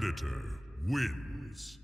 Predator wins.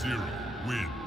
Zero wins.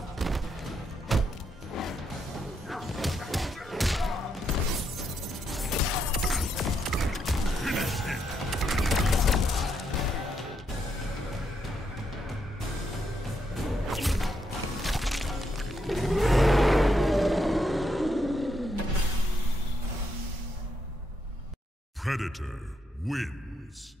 Predator wins.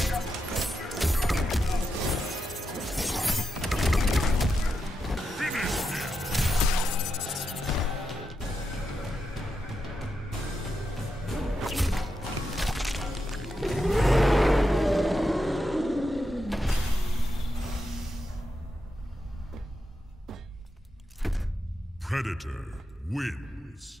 Predator wins.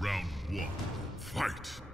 Round one, fight!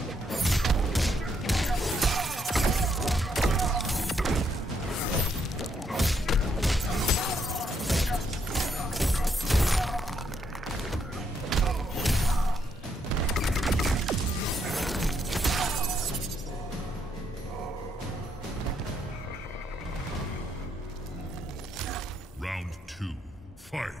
Fight!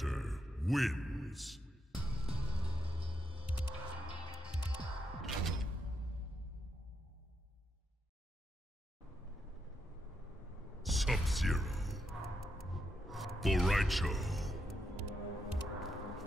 Predator wins. Sub-Zero. Bo' Rai Cho.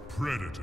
Predator.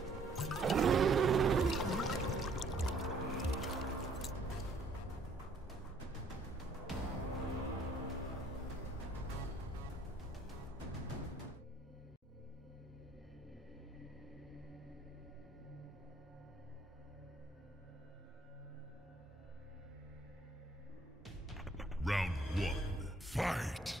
Fight!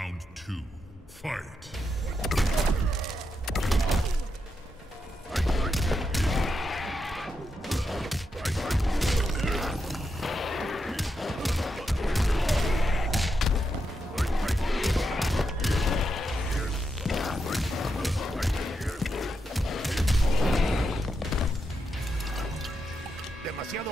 Round two, fight.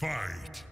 Fight!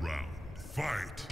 Round, fight!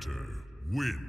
Predator wins.